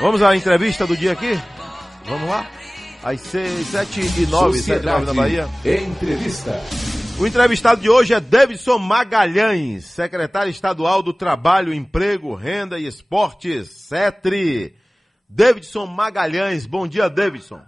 Vamos à entrevista do dia aqui? Vamos lá? Às 6, 7 e 9, 7 e 9 da Bahia. Entrevista. O entrevistado de hoje é Davidson Magalhães, secretário estadual do Trabalho, Emprego, Renda e Esportes, CETRI. Davidson Magalhães, bom dia, Davidson.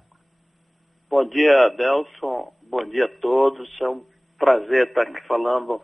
Bom dia, Delson. Bom dia a todos. É um prazer estar aqui falando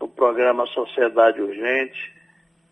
no programa Sociedade Urgente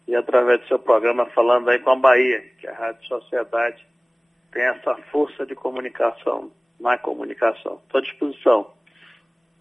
e através do seu programa falando aí com a Bahia, que a Rádio Sociedade tem essa força de comunicação na comunicação. Estou à disposição.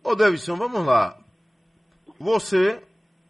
Ô Davidson, vamos lá. Você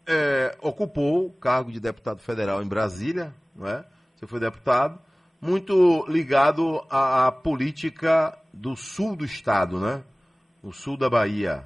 é, ocupou o cargo de deputado federal em Brasília, não é? Você foi deputado, muito ligado à, à política do sul do estado, né? O sul da Bahia.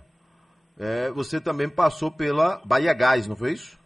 É, você também passou pela Bahia Gás, não foi isso?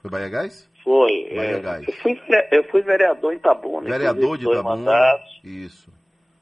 Foi Bahia Gás? Foi. É, eu, fui, eu fui vereador em Itabuna. Vereador de Itabuna. Mandatos, isso.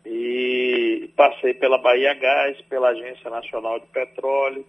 E passei pela Bahia Gás, pela Agência Nacional de Petróleo.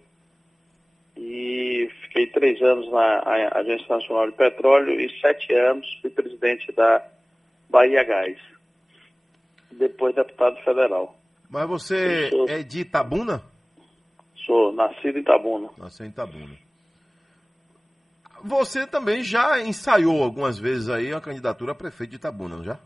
E fiquei três anos na Agência Nacional de Petróleo e sete anos fui presidente da Bahia Gás. Depois deputado federal. Mas você sou... é de Itabuna? Sou, nascido em Itabuna. Nasceu em Itabuna. Você também já ensaiou algumas vezes aí a candidatura a prefeito de Itabuna, não já?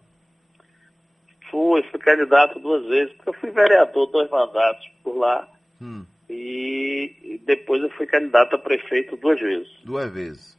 Fui, fui candidato duas vezes, porque eu fui vereador dois mandatos por lá. Hum. E depois eu fui candidato a prefeito duas vezes. Duas vezes.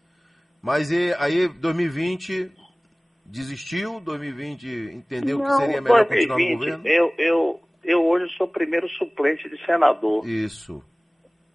Mas e, aí, 2020, desistiu? 2020 entendeu não, que seria melhor 2020, continuar no governo? Eu, eu, eu hoje sou o primeiro suplente de senador. Isso.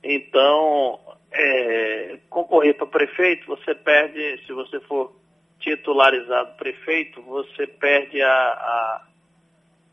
Então, é, concorrer para prefeito, você perde, se você for titularizado prefeito, você perde a, a,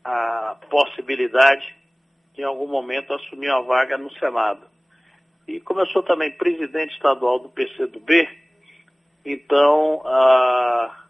a possibilidade de em algum momento assumir uma vaga no Senado. E como eu sou também presidente estadual do PCdoB, então ah,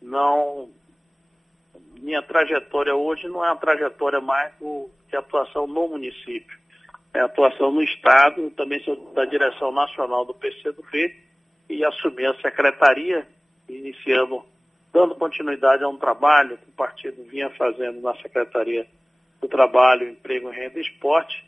não minha trajetória hoje não é uma trajetória mais de atuação no município é, atuação no Estado, também sou da direção nacional do PCdoB e assumi a secretaria, iniciando, dando continuidade a um trabalho que o partido vinha fazendo na Secretaria do Trabalho, Emprego, Renda e Esporte.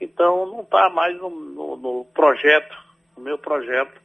Então, não está mais no, no, no projeto, no meu projeto,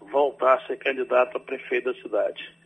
voltar a ser candidato a prefeito da cidade.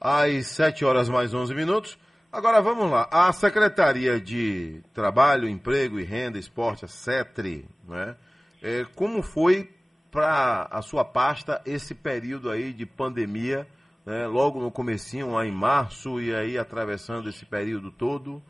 Às 7 horas mais 11 minutos. Agora vamos lá. A Secretaria de Trabalho, Emprego e Renda, Esporte, a CETRE, né? É, como foi para a sua pasta esse período aí de pandemia, né? logo no comecinho, lá em março, e aí atravessando esse período todo,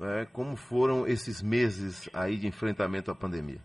né? como foram esses meses aí de enfrentamento à pandemia?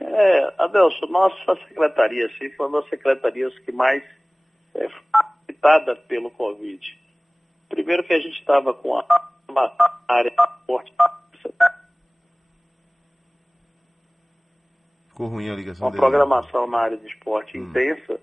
É, Adelson, nossa secretaria, sim, foi uma das secretarias que mais é, afetada pelo Covid. Primeiro que a gente estava com a área forte. Ficou ruim a ligação Uma dele. programação na área de esporte hum. intensa.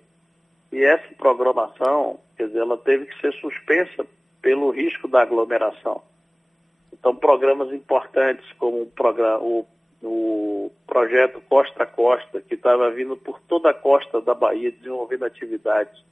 E essa programação, quer dizer, ela teve que ser suspensa pelo risco da aglomeração. Então, programas importantes como o, programa, o, o projeto Costa a Costa, que estava vindo por toda a costa da Bahia, desenvolvendo atividades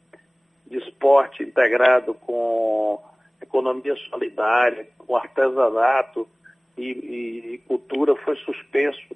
de esporte integrado com economia solidária, o artesanato e, e, cultura foi suspenso.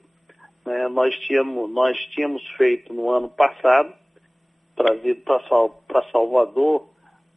Né? Nós, tínhamos, nós tínhamos feito no ano passado, trazido para Salvador,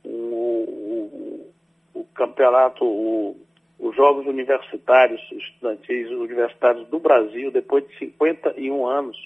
o, o, o campeonato, o, os Jogos Universitários, Estudantis Universitários do Brasil, depois de 51 anos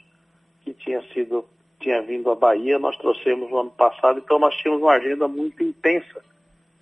que tinha sido tinha vindo à Bahia, nós trouxemos no ano passado, então nós tínhamos uma agenda muito intensa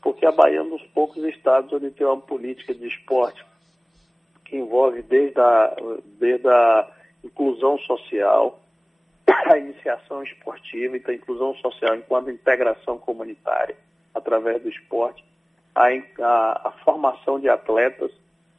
porque a Bahia é um dos poucos estados onde tem uma política de esporte que envolve desde a, desde a inclusão social, a iniciação esportiva, então a inclusão social enquanto integração comunitária através do esporte, a, a, a formação de atletas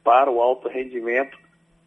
para o alto rendimento.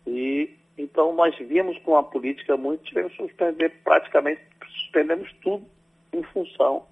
E então nós vimos com uma política muito, tivemos que suspender praticamente, suspendemos tudo em função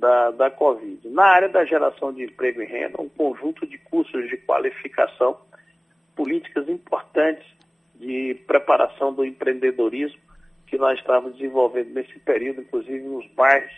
da, da Covid. Na área da geração de emprego e renda, um conjunto de cursos de qualificação, políticas importantes de preparação do empreendedorismo que nós estávamos desenvolvendo nesse período, inclusive nos bairros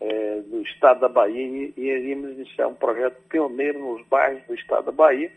é, do estado da Bahia e, iríamos iniciar um projeto pioneiro nos bairros do estado da Bahia.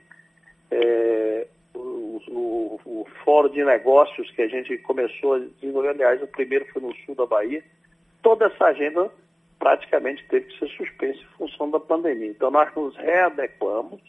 É, o, o, o, fórum de negócios que a gente começou a desenvolver, aliás, o primeiro foi no sul da Bahia, toda essa agenda praticamente teve que ser suspensa em função da pandemia. Então nós nos readequamos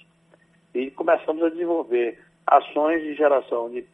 e começamos a desenvolver ações de geração de,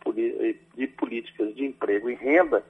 de políticas de emprego e renda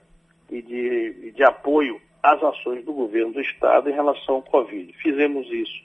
e de, de apoio às ações do governo do Estado em relação ao Covid. Fizemos isso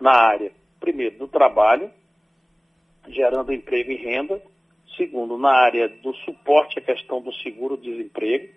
na área, primeiro, do trabalho, gerando emprego e renda, segundo, na área do suporte à questão do seguro-desemprego,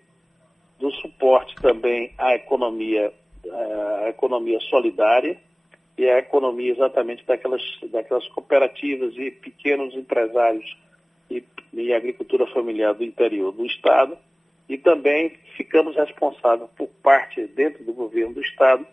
do suporte também à economia, à economia solidária e à economia exatamente daquelas, daquelas cooperativas e pequenos empresários e, e agricultura familiar do interior do Estado. E também ficamos responsáveis por parte, dentro do governo do Estado,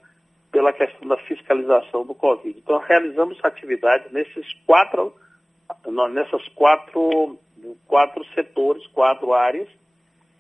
pela questão da fiscalização do Covid. Então, realizamos atividade nesses quatro, nessas quatro, quatro setores, quatro áreas,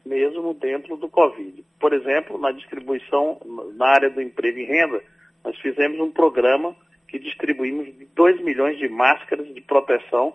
mesmo dentro do Covid. Por exemplo, na distribuição, na área do emprego e renda, nós fizemos um programa que distribuímos 2 milhões de máscaras de proteção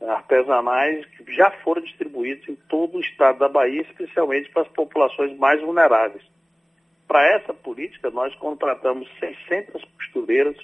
artesanais que já foram distribuídos em todo o estado da Bahia, especialmente para as populações mais vulneráveis. Para essa política, nós contratamos 600 costureiras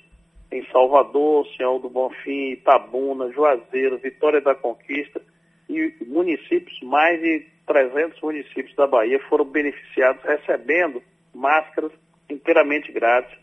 em Salvador, Senhor do Bonfim, Itabuna, Juazeiro, Vitória da Conquista e municípios, mais de 300 municípios da Bahia foram beneficiados recebendo máscaras inteiramente grátis,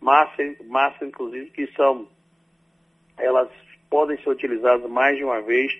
máscaras, máscaras inclusive que são, elas podem ser utilizadas mais de uma vez,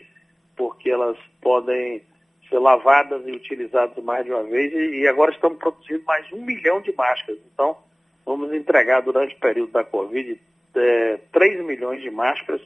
porque elas podem ser lavadas e utilizadas mais de uma vez, e, e agora estamos produzindo mais um milhão de máscaras. Então, vamos entregar durante o período da Covid é, 3 milhões de máscaras.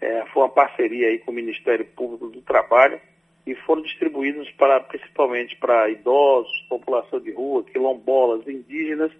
É, foi uma parceria aí com o Ministério Público do Trabalho e foram distribuídos para, principalmente para idosos, população de rua, quilombolas, indígenas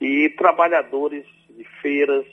e trabalhadores de feiras,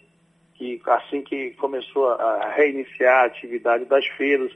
que assim que começou a reiniciar a atividade das feiras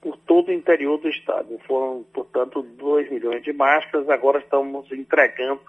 por todo o interior do estado. Foram, portanto, 2 milhões de máscaras, agora estamos entregando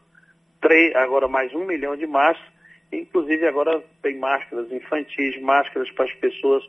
três, agora mais um milhão de máscaras, inclusive agora tem máscaras infantis, máscaras para as pessoas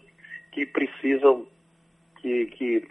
que precisam, que, que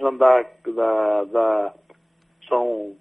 precisam da, da, da são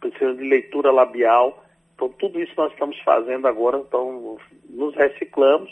precisam de leitura labial então, tudo isso nós estamos fazendo agora, então, nos reciclamos,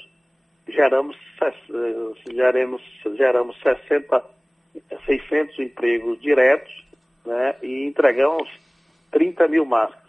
geramos, geramos, geramos 60, 600 empregos diretos, né, e entregamos 30 mil máscaras.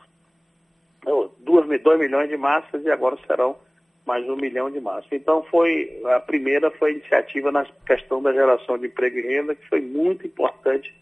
2, 2 milhões de máscaras e agora serão mais um milhão de máscaras. Então, foi, a primeira foi a iniciativa na questão da geração de emprego e renda, que foi muito importante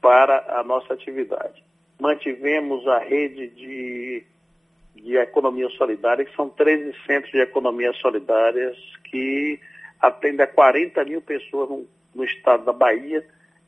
para a nossa atividade. Mantivemos a rede de de economia solidária, que são 13 centros de economia solidárias que atendem a 40 mil pessoas no, no estado da Bahia.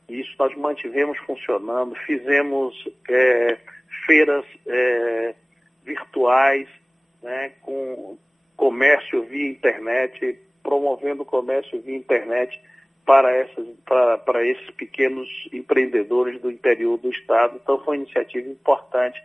E isso nós mantivemos funcionando, fizemos é, feiras é, virtuais, né, com comércio via internet, promovendo comércio via internet para, essas, para, para esses pequenos empreendedores do interior do estado. Então foi uma iniciativa importante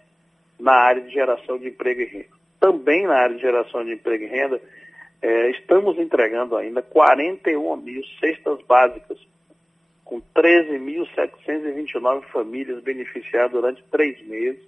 na área de geração de emprego e renda. Também na área de geração de emprego e renda, é, estamos entregando ainda 41 mil cestas básicas, com 13.729 famílias beneficiadas durante três meses.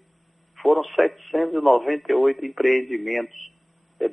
Foram 798 empreendimentos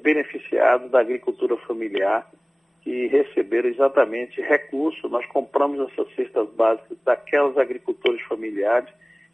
beneficiados da agricultura familiar que receberam exatamente recursos. Nós compramos essas cestas básicas daquelas agricultores familiares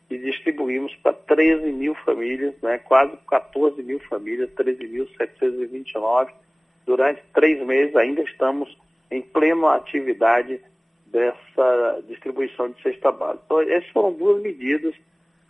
e distribuímos para 13 mil famílias, né, quase 14 mil famílias, 13.729. Durante três meses ainda estamos em plena atividade dessa distribuição de cesta básica. Então, essas foram duas medidas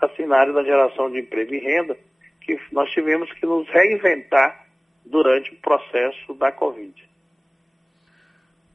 assim, na área da geração de emprego e renda que nós tivemos que nos reinventar durante o processo da Covid.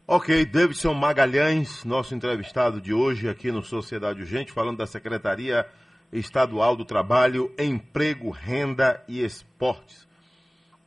Ok, Davidson Magalhães, nosso entrevistado de hoje aqui no Sociedade Urgente, falando da Secretaria Estadual do Trabalho, Emprego, Renda e Esportes.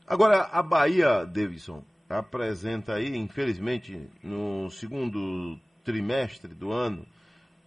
Agora, a Bahia, Davidson, apresenta aí, infelizmente, no segundo trimestre do ano,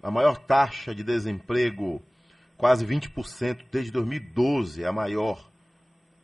a maior taxa de desemprego, quase 20%, desde 2012, a maior,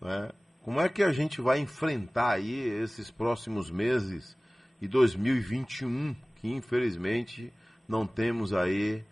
né? Como é que a gente vai enfrentar aí esses próximos meses e 2021, que infelizmente não temos aí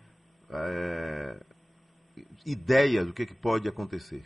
é, ideia do que, que pode acontecer?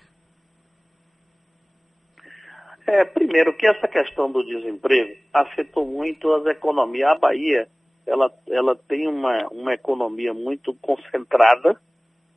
É, primeiro, que essa questão do desemprego afetou muito as economias. A Bahia, ela, ela tem uma, uma economia muito concentrada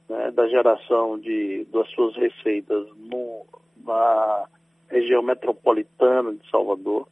né, da geração de, das suas receitas no, na região metropolitana de Salvador.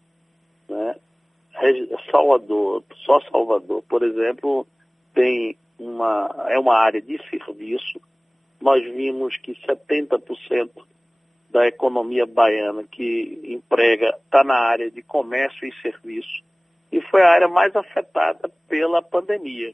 Né? Salvador, só Salvador, por exemplo, tem uma, é uma área de serviço. Nós vimos que 70% da economia baiana que emprega está na área de comércio e serviço e foi a área mais afetada pela pandemia.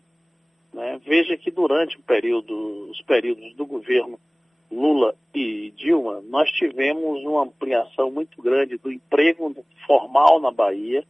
Né? Veja que durante período, os períodos do governo Lula e Dilma, nós tivemos uma ampliação muito grande do emprego formal na Bahia,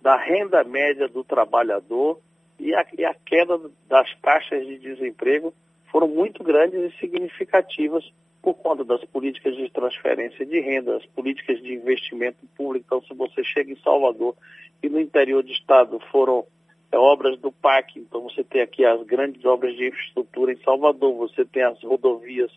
da renda média do trabalhador e a, e a queda das taxas de desemprego foram muito grandes e significativas por conta das políticas de transferência de renda, as políticas de investimento público. Então, se você chega em Salvador e no interior do estado foram é, obras do PAC, então você tem aqui as grandes obras de infraestrutura em Salvador, você tem as rodovias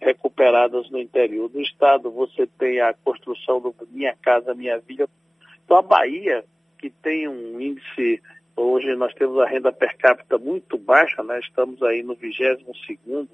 recuperadas no interior do estado, você tem a construção do Minha Casa Minha Vida. Então, a Bahia, que tem um índice Hoje nós temos a renda per capita muito baixa, né? estamos aí no 22 segundo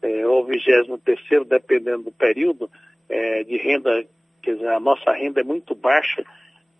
é, ou 23 terceiro, dependendo do período, é, de renda, quer dizer, a nossa renda é muito baixa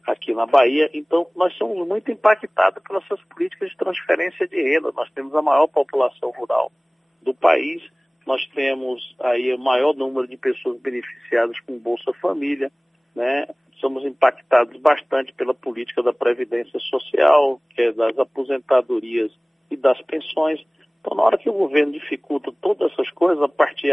aqui na Bahia, então nós somos muito impactados pelas essas políticas de transferência de renda. Nós temos a maior população rural do país, nós temos aí o maior número de pessoas beneficiadas com Bolsa Família, né? somos impactados bastante pela política da Previdência Social, que é das aposentadorias e das pensões. Então, na hora que o governo dificulta todas essas coisas, a partir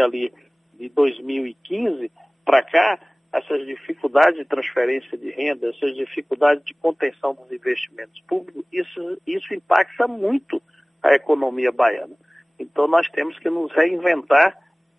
ali de 2015 para cá, essas dificuldades de transferência de renda, essas dificuldades de contenção dos investimentos públicos, isso, isso impacta muito a economia baiana. Então, nós temos que nos reinventar,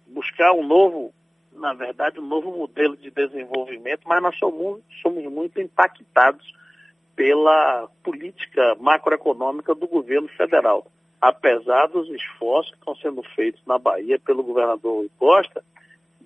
buscar um novo na verdade, um novo modelo de desenvolvimento, mas nós somos, somos muito impactados pela política macroeconômica do governo federal. Apesar dos esforços que estão sendo feitos na Bahia pelo governador Costa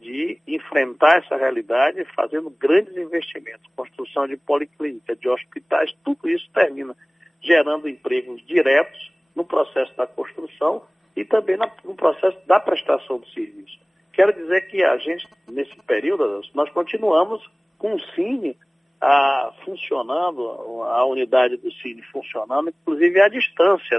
de enfrentar essa realidade fazendo grandes investimentos, construção de policlínica, de hospitais, tudo isso termina gerando empregos diretos no processo da construção e também no processo da prestação do serviço. Quero dizer que a gente, nesse período, nós continuamos com o Cine a, funcionando, a unidade do Cine funcionando, inclusive à distância,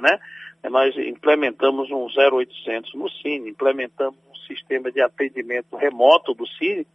né? Nós implementamos um 0800 no Cine, implementamos um sistema de atendimento remoto do Cine,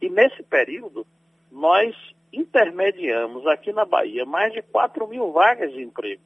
e nesse período nós intermediamos aqui na Bahia mais de 4 mil vagas de emprego.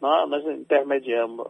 Nós intermediamos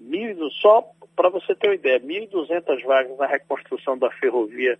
mil, só para você ter uma ideia, 1.200 vagas na reconstrução da ferrovia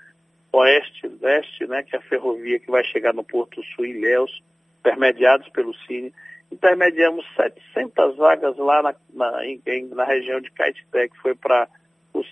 oeste-leste, né, que é a ferrovia que vai chegar no Porto Sul, em Ilhéus, intermediados pelo Cine. Intermediamos 700 vagas lá na, na, em, na região de Caetité, que foi para os,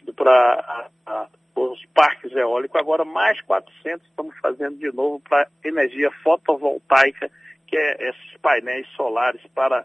os parques eólicos. Agora, mais 400 estamos fazendo de novo para energia fotovoltaica, que é esses painéis solares para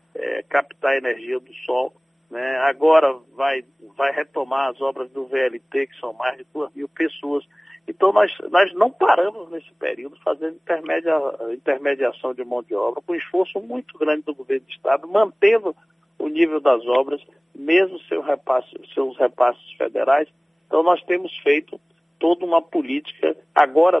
é, captar a energia do sol né? Agora vai, vai retomar as obras do VLT, que são mais de 2 mil pessoas. Então nós, nós não paramos nesse período fazendo intermedia, intermediação de mão de obra, com esforço muito grande do governo do Estado, mantendo o nível das obras, mesmo seu repasse, seus repasses federais. Então nós temos feito toda uma política. Agora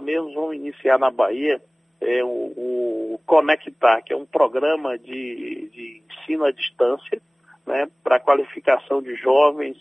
mesmo vamos iniciar na Bahia é, o, o Conectar, que é um programa de, de ensino à distância, né, para qualificação de jovens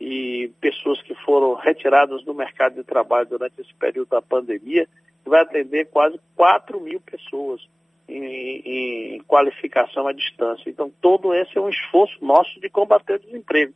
e pessoas que foram retiradas do mercado de trabalho durante esse período da pandemia, que vai atender quase 4 mil pessoas em, em qualificação à distância. Então, todo esse é um esforço nosso de combater o desemprego,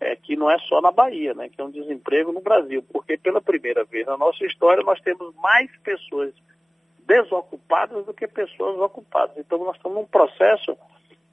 é, que não é só na Bahia, né, que é um desemprego no Brasil, porque pela primeira vez na nossa história nós temos mais pessoas desocupadas do que pessoas ocupadas. Então, nós estamos num processo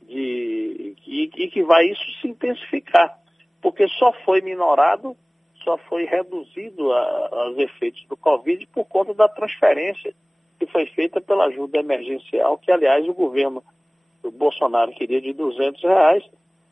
de, e, e que vai isso se intensificar, porque só foi minorado, só foi reduzido aos efeitos do Covid por conta da transferência que foi feita pela ajuda emergencial, que, aliás, o governo do Bolsonaro queria de 200 reais,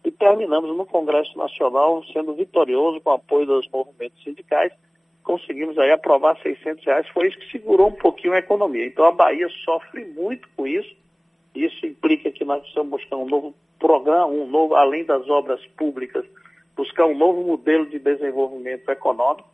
e terminamos no Congresso Nacional sendo vitorioso com o apoio dos movimentos sindicais, conseguimos aí aprovar 600 reais, foi isso que segurou um pouquinho a economia. Então a Bahia sofre muito com isso, isso implica que nós precisamos buscar um novo programa, um novo, além das obras públicas, buscar um novo modelo de desenvolvimento econômico,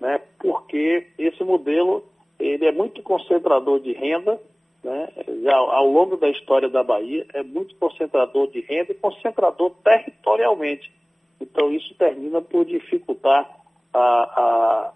né, porque esse modelo ele é muito concentrador de renda, né, já ao longo da história da Bahia, é muito concentrador de renda e concentrador territorialmente. Então isso termina por dificultar a, a,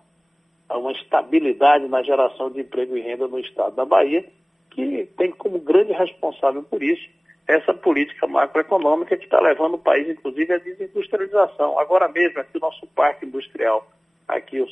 a uma estabilidade na geração de emprego e renda no estado da Bahia, que tem como grande responsável por isso essa política macroeconômica que está levando o país, inclusive, à desindustrialização. Agora mesmo, aqui o nosso parque industrial, aqui o,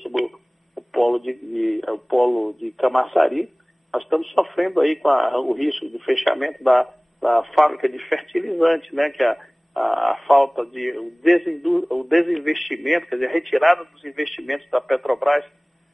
o polo de, de, o polo de Camaçari, nós estamos sofrendo aí com a, o risco do fechamento da, da fábrica de fertilizante, né, que a, a, a falta de o, desindu, o desinvestimento, quer dizer, a retirada dos investimentos da Petrobras,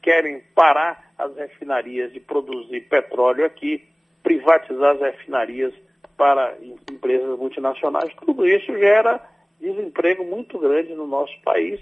querem parar as refinarias de produzir petróleo aqui, privatizar as refinarias para empresas multinacionais. Tudo isso gera desemprego muito grande no nosso país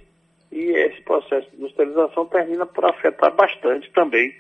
e esse processo de industrialização termina por afetar bastante também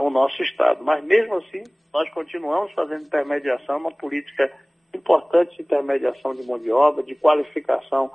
o nosso Estado. Mas mesmo assim, nós continuamos fazendo intermediação, uma política importante de intermediação de mão de obra, de qualificação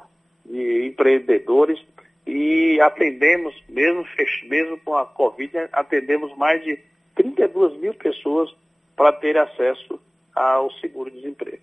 de empreendedores e atendemos, mesmo, mesmo com a Covid, atendemos mais de 32 mil pessoas para ter acesso ao seguro-desemprego.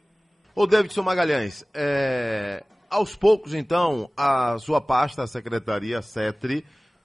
Ô Davidson Magalhães, é, aos poucos então a sua pasta, a Secretaria CETRI,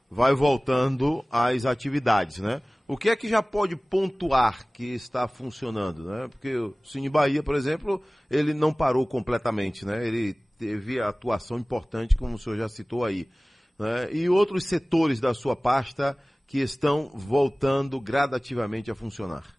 vai voltando às atividades, né? O que é que já pode pontuar que está funcionando, né? Porque o Cine Bahia, por exemplo, ele não parou completamente, né? Ele teve atuação importante, como o senhor já citou aí. Né? E outros setores da sua pasta que estão voltando gradativamente a funcionar?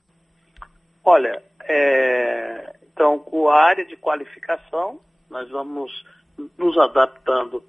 Olha, é... então, com a área de qualificação, nós vamos nos adaptando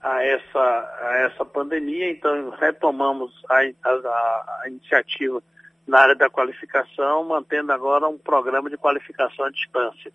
a essa, a essa pandemia, então retomamos a, a, a iniciativa na área da qualificação, mantendo agora um programa de qualificação à distância.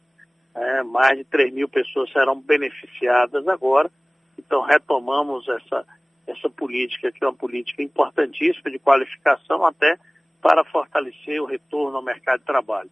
É, mais de 3 mil pessoas serão beneficiadas agora, então retomamos essa, essa política, que é uma política importantíssima de qualificação até para fortalecer o retorno ao mercado de trabalho.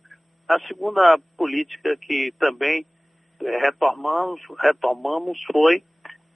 A segunda política que também é, retomamos, retomamos foi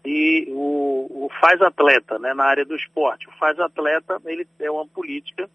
e o, o Faz Atleta, né, na área do esporte. O Faz Atleta, ele é uma política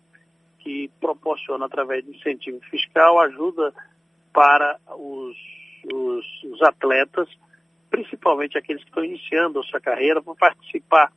que proporciona, através de incentivo fiscal, ajuda para os, os, os atletas, principalmente aqueles que estão iniciando a sua carreira, para participar,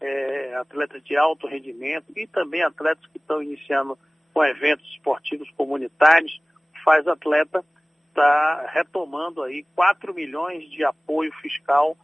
é, atletas de alto rendimento e também atletas que estão iniciando com eventos esportivos comunitários. Faz Atleta está retomando aí 4 milhões de apoio fiscal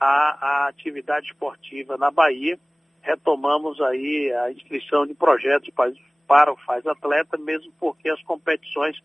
a, a atividade esportiva na Bahia. Retomamos aí a inscrição de projetos para, para o Faz Atleta, mesmo porque as competições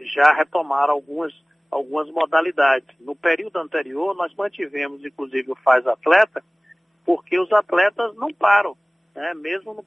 já retomaram algumas, algumas modalidades. No período anterior, nós mantivemos, inclusive, o Faz Atleta, porque os atletas não param. Né? Mesmo no,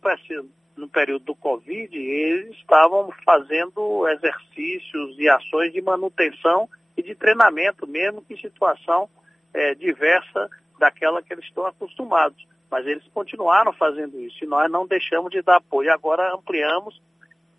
no período do Covid, eles estavam fazendo exercícios e ações de manutenção e de treinamento, mesmo que em situação é, diversa daquela que eles estão acostumados. Mas eles continuaram fazendo isso e nós não deixamos de dar apoio. Agora ampliamos,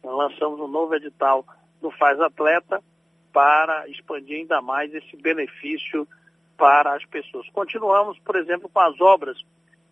lançamos um novo edital no Faz Atleta para expandir ainda mais esse benefício para as pessoas. Continuamos, por exemplo, com as obras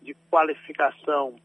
de qualificação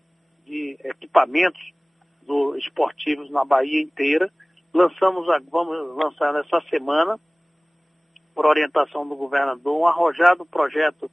de equipamentos do, esportivos na Bahia inteira. Lançamos, vamos lançar nessa semana por orientação do governador, um arrojado projeto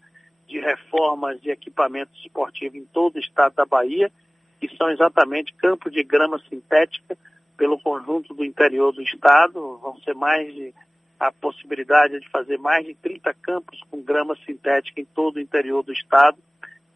de reformas de equipamentos esportivos em todo o estado da Bahia, que são exatamente campos de grama sintética pelo conjunto do interior do estado. Vão ser mais de a possibilidade de fazer mais de 30 campos com grama sintética em todo o interior do estado.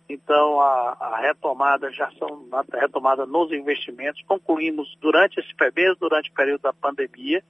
Então, a, a retomada já são a retomada nos investimentos. Concluímos durante esse mês, durante o período da pandemia,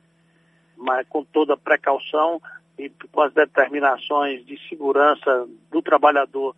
mas com toda a precaução, e com as determinações de segurança do trabalhador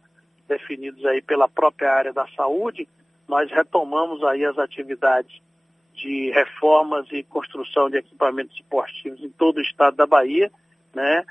definidos aí pela própria área da saúde, nós retomamos aí as atividades de reformas e construção de equipamentos esportivos em todo o estado da Bahia, né?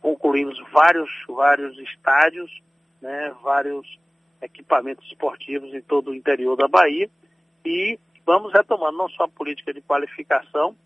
Concluímos vários, vários estádios, né? Vários equipamentos esportivos em todo o interior da Bahia e vamos retomando não só a política de qualificação,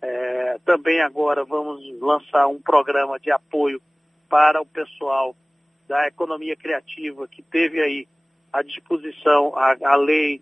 é, também agora vamos lançar um programa de apoio para o pessoal da economia criativa que teve aí à disposição a, a lei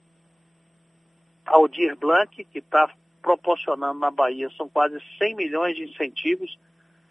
Aldir Blanc, que está proporcionando na Bahia, são quase 100 milhões de incentivos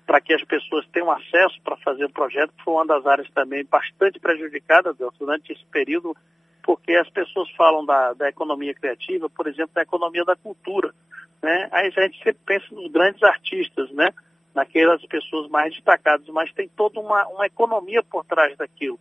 para que as pessoas tenham acesso para fazer o projeto, que foi uma das áreas também bastante prejudicada durante esse período, porque as pessoas falam da, da economia criativa, por exemplo, da economia da cultura. Né? Aí a gente sempre pensa nos grandes artistas, né? naquelas pessoas mais destacadas, mas tem toda uma, uma economia por trás daquilo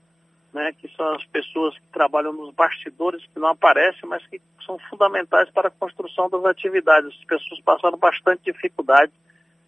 né, que são as pessoas que trabalham nos bastidores, que não aparecem, mas que são fundamentais para a construção das atividades. As pessoas passaram bastante dificuldade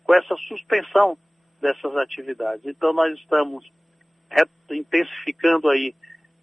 com essa suspensão dessas atividades. Então, nós estamos intensificando aí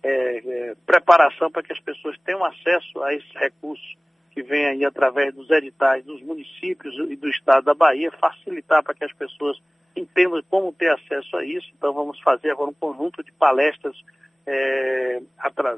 é, é, preparação para que as pessoas tenham acesso a esses recursos que vêm aí através dos editais dos municípios e do estado da Bahia, facilitar para que as pessoas entendam como ter acesso a isso. Então, vamos fazer agora um conjunto de palestras é,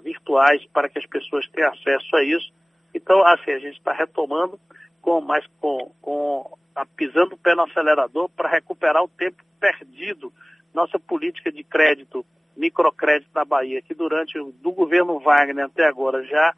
virtuais para que as pessoas tenham acesso a isso. Então, assim, a gente está retomando, com, mas com, com a, pisando o pé no acelerador para recuperar o tempo perdido. Nossa política de crédito, microcrédito na Bahia, que durante do governo Wagner até agora já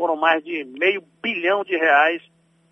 foram mais de meio bilhão de reais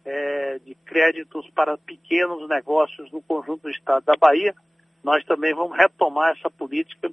é, de créditos para pequenos negócios no conjunto do estado da Bahia. Nós também vamos retomar essa política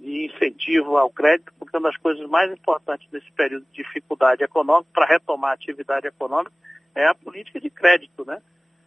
de incentivo ao crédito, porque uma das coisas mais importantes nesse período de dificuldade econômica, para retomar a atividade econômica, é a política de crédito, né?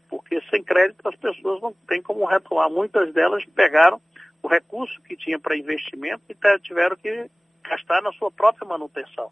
Porque sem crédito as pessoas não têm como retomar. Muitas delas pegaram o recurso que tinha para investimento e tiveram que gastar na sua própria manutenção.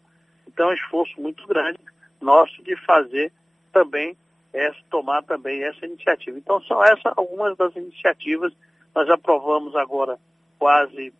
Então é um esforço muito grande nosso de fazer também essa, tomar também essa iniciativa. Então são essas algumas das iniciativas. Nós aprovamos agora quase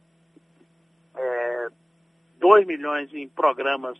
é, 2 milhões em programas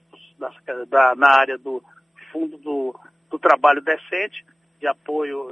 da, na área do Fundo do, do Trabalho Decente, de apoio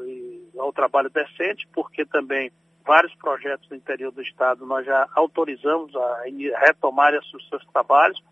ao trabalho decente, porque também vários projetos no interior do Estado nós já autorizamos a retomar seus trabalhos,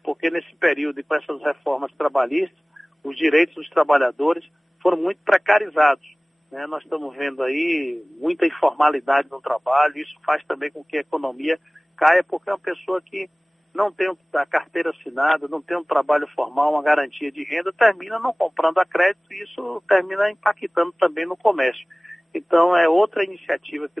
porque nesse período com essas reformas trabalhistas, os direitos dos trabalhadores foram muito precarizados. Né? Nós estamos vendo aí muita informalidade no trabalho, isso faz também com que a economia caia porque é uma pessoa que não tem a carteira assinada, não tem um trabalho formal, uma garantia de renda, termina não comprando a crédito e isso termina impactando também no comércio. Então, é outra iniciativa que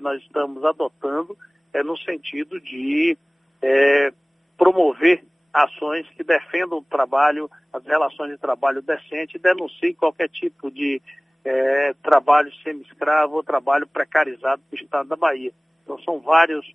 nós estamos adotando, é no sentido de é, promover ações que defendam o trabalho, as relações de trabalho decente e denunciem qualquer tipo de é, trabalho semi-escravo ou trabalho precarizado do Estado da Bahia. Então, são vários,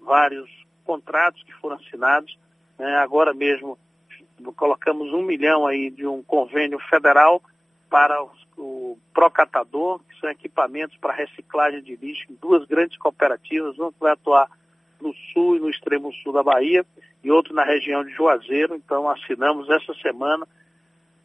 vários contratos que foram assinados. Né? Agora mesmo colocamos um milhão aí de um convênio federal para o Procatador, que são equipamentos para reciclagem de lixo duas grandes cooperativas, uma que vai atuar no sul e no extremo sul da Bahia, e outro na região de Juazeiro. Então assinamos essa semana.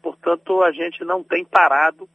Portanto, a gente não tem parado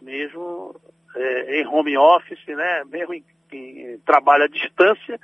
mesmo é, em home office, né? mesmo em, em trabalho à distância,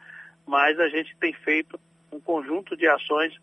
mas a gente tem feito um conjunto de ações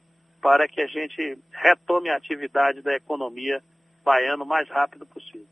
para que a gente retome a atividade da economia baiana o mais rápido possível.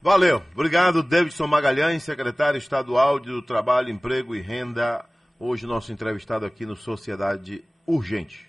Valeu. Obrigado, Davidson Magalhães, secretário estadual do Trabalho, Emprego e Renda. Hoje nosso entrevistado aqui no Sociedade Urgente.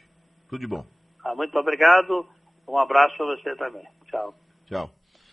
Tudo de bom. Ah, muito obrigado. Um abraço para você também. Tchau. Tchau.